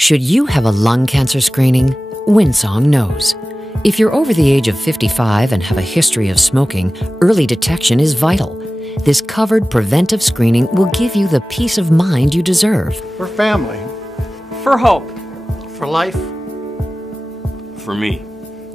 Should you have a lung cancer screening? Windsong knows. If you're over the age of 55 and have a history of smoking, early detection is vital. This covered preventive screening will give you the peace of mind you deserve. For family. For hope. For life. For me.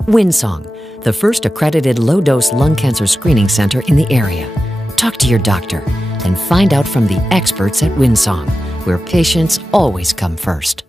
Windsong, the first accredited low dose lung cancer screening center in the area. Talk to your doctor and find out from the experts at Windsong, where patients always come first.